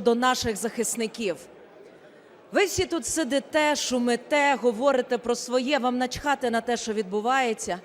до наших захисників. Ви всі тут сидите, шумите, говорите про своє, вам начхати на те, що відбувається.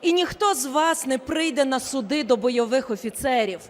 І ніхто з вас не прийде на суди до бойових офіцерів,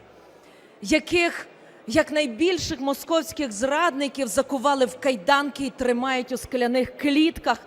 яких, як найбільших московських зрадників, закували в кайданки і тримають у скляних клітках,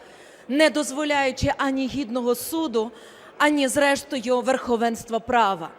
не дозволяючи ані гідного суду, ані, зрештою, верховенства права.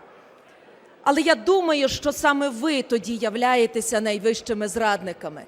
Але я думаю, що саме ви тоді являєтеся найвищими зрадниками.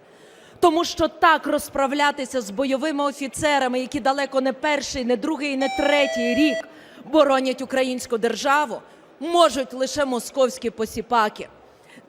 Тому що так розправлятися з бойовими офіцерами, які далеко не перший, не другий, не третій рік боронять українську державу, можуть лише московські посіпаки.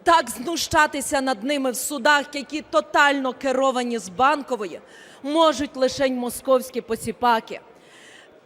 Так знущатися над ними в судах, які тотально керовані з банкової, можуть лише московські посіпаки.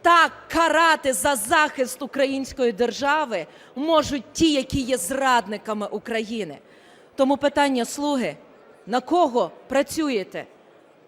Так карати за захист української держави можуть ті, які є зрадниками України. Тому питання слуги: на кого працюєте?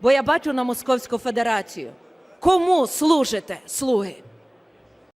Бо я бачу на Московську Федерацію. Кому служите, слуги?